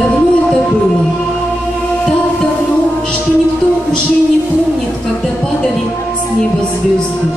Давно это было, так давно, что никто уже не помнит, когда падали с неба звезды.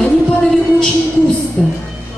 Они падали очень густо,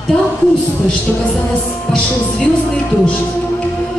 так густо, что, казалось, пошел звездный дождь.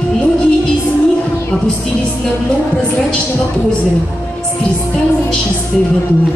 Многие из них опустились на дно прозрачного озера с кристально чистой водой.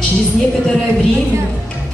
Через некоторое время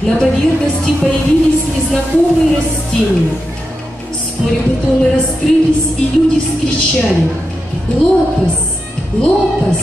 на поверхности появились незнакомые растения. Вскоре бутоны раскрылись, и люди вскричали «Лотос! Лотос!»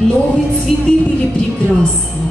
Новые цветы были прекрасны,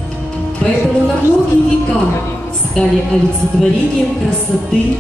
поэтому на многие века стали олицетворением красоты,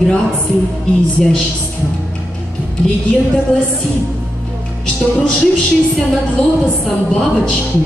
грации и изящества. Легенда гласит, что кружившиеся над лотосом бабочки,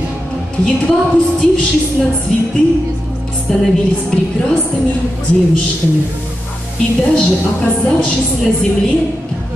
едва опустившись на цветы, становились прекрасными девушками и даже оказавшись на земле,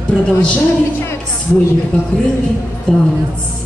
продолжали свой легкокрылый танец.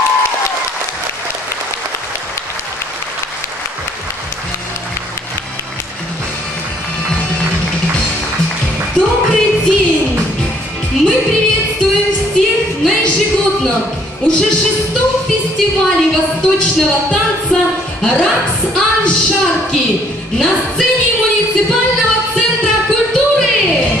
Мы приветствуем всех на ежегодном, уже шестом фестивале восточного танца «Ракс Ан Шарки» на сцене муниципального центра культуры.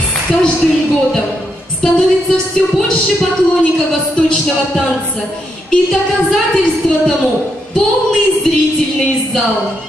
С каждым годом становится все больше поклонников восточного танца, и доказательство тому полный зрительный зал.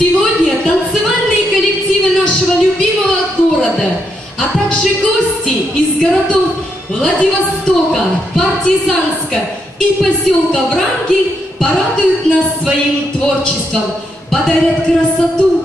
Сегодня танцевальные коллективы нашего любимого города, а также гости из городов Владивостока, Партизанска и поселка Вранги порадуют нас своим творчеством, подарят красоту,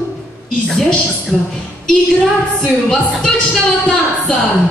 изящество и грацию восточного танца.